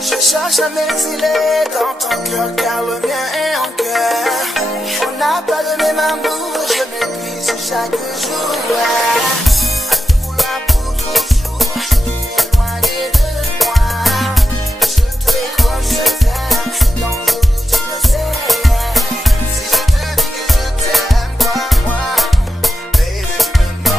Je cherche à m'exiler dans ton cœur car le mien est en cœur. On n'a pas donné ma bouche, je m'épuise chaque jour.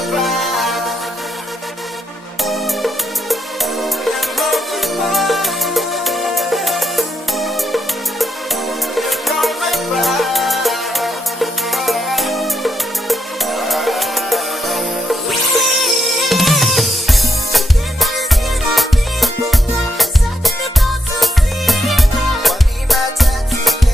surprise.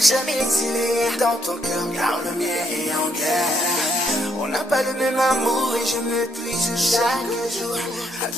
Jamais l'exilé dans ton cœur, car le mien est en guerre. On n'a pas le même amour et je me puise chaque jour à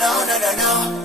no, no, no, no.